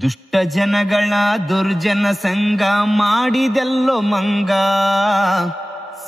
ದುಷ್ಟ ಜನಗಳ ದುರ್ಜನ ಸಂಗ ಮಾಡಿದೆಲ್ಲೋ ಮಂಗ.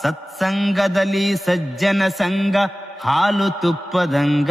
ಸತ್ಸಂಗದಲ್ಲಿ ಸಜ್ಜನ ಸಂಗ ಹಾಲು ತುಪ್ಪದಂಗ.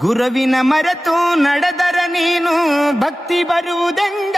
ಗುರುವಿನ ಮರೆತು ನಡೆದರ ನೀನು ಭಕ್ತಿ ಬರುವುದಂಗ.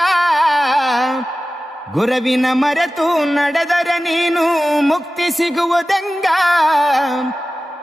ಗುರುವಿನ ಮರೆತು ನಡೆದರ ನೀನು ಮುಕ್ತಿ ಸಿಗುವುದಂಗ.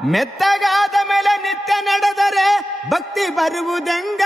ಮೆತ್ತಗಾದ ಮೇಲೆ ನಿತ್ಯ ನಡೆದರೆ ಭಕ್ತಿ ಬರುವುದಂಗ.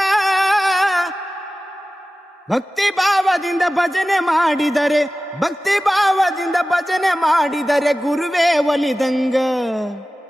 ಭಕ್ತಿ ಭಾವದಿಂದ ಭಜನೆ ಮಾಡಿದರೆ ಭಕ್ತಿ ಭಾವದಿಂದ ಭಜನೆ ಮಾಡಿದರೆ ಗುರುವೇ ಒಲಿದಂಗ.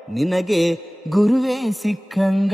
ನಿನಗೆ ಗುರುವೇ ಸಿಕ್ಕಂಗ.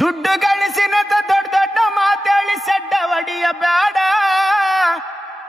ದುಡ್ಡು ಗಳಿಸಿನತ ದೊಡ್ಡ ದೊಡ್ಡ ಮಾತಾಡಿ ಸಡ್ಡ ಒಡಿಯ ಬೇಡ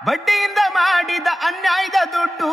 ಬಡ್ಡಿಯಿಂದ ಮಾಡಿದ ಅನ್ಯಾಯದ ದುಡ್ಡು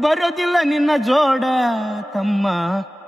ಬರೋದಿಲ್ಲ ನಿನ್ನ ಜೋಡ. ತಮ್ಮ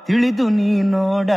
ತಿಳಿದು ನೀ ನೋಡ,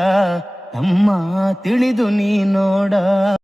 ತಮ್ಮ ತಿಳಿದು ನೀ ನೋಡ.